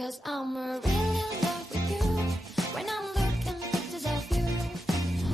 Cause I'm really in love with you. When I'm looking pictures of you,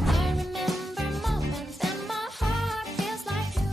I remember moments and my heart feels like you.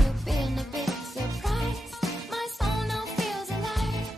You've been a big surprise. My soul now feels alive.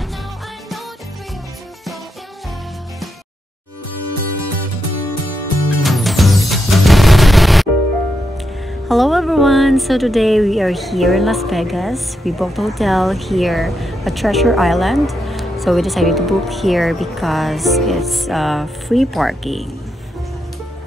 And now I know the thrill to fall in love. Hello everyone! So today we are here in Las Vegas. We booked a hotel here at Treasure Island. So we decided to book here because it's uh, free parking.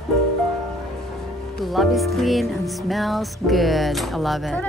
The lobby is clean and smells good. I love it.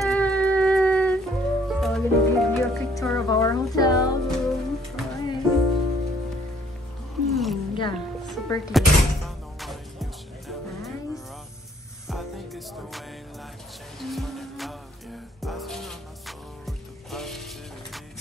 So I'm gonna give you a quick tour of our hotel room. Right. Hmm, yeah, super clean. Nice.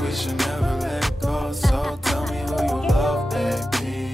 we should never let go. So tell me who you love, baby.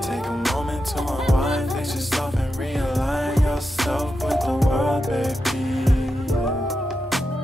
Take a moment to unwind, fix yourself, and realign yourself with the world, baby.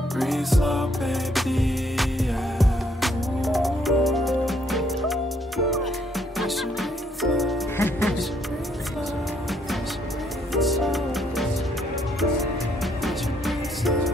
Breathe slow, baby. Yeah.